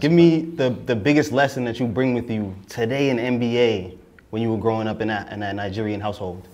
Give me the, the biggest lesson that you bring with you today in NBA when you were growing up in that, in that Nigerian household.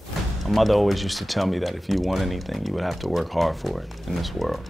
My mother always used to tell me that if you want anything, you would have to work hard for it in this world.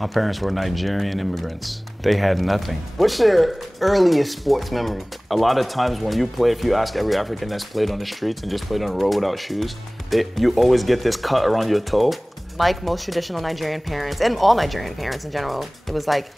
My parents were Nigerian immigrants. They had nothing. What's your earliest sports memory? A lot of times when you play, if you ask every African that's played on the streets and just played on the road without shoes, they, you always get this cut around your toe. Like most traditional Nigerian parents, and all Nigerian parents in general, it was like,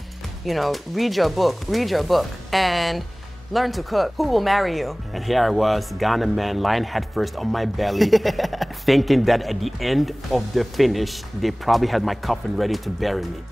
you know, read your book, read your book, and learn to cook. Who will marry you? And here I was, Ghana man, lying headfirst on my belly, thinking that at the end of the finish, they probably had my coffin ready to bury me.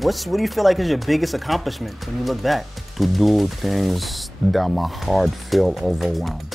What's, what do you feel like is your biggest accomplishment when you look back? To do things that my heart felt overwhelmed.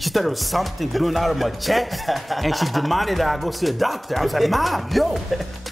She thought it was something growing out of my chest, and she demanded that I go see a doctor. I was like, Mom, yo,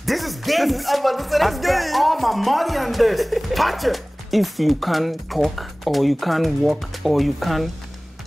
this is games. I'm about to say I this spent game. all my money on this. Touch it. if you can't talk or you can't walk or you can't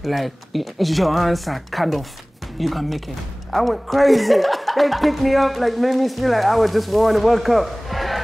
like your hands are cut off you can make it I went crazy. they picked me up, like made me feel like I was just won the World Cup.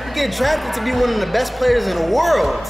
You get drafted to be one of the best players in the world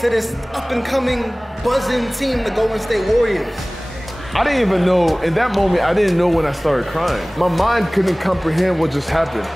to this up and coming buzzing team, the Golden State Warriors. I didn't even know, in that moment, I didn't know when I started crying. My mind couldn't comprehend what just happened.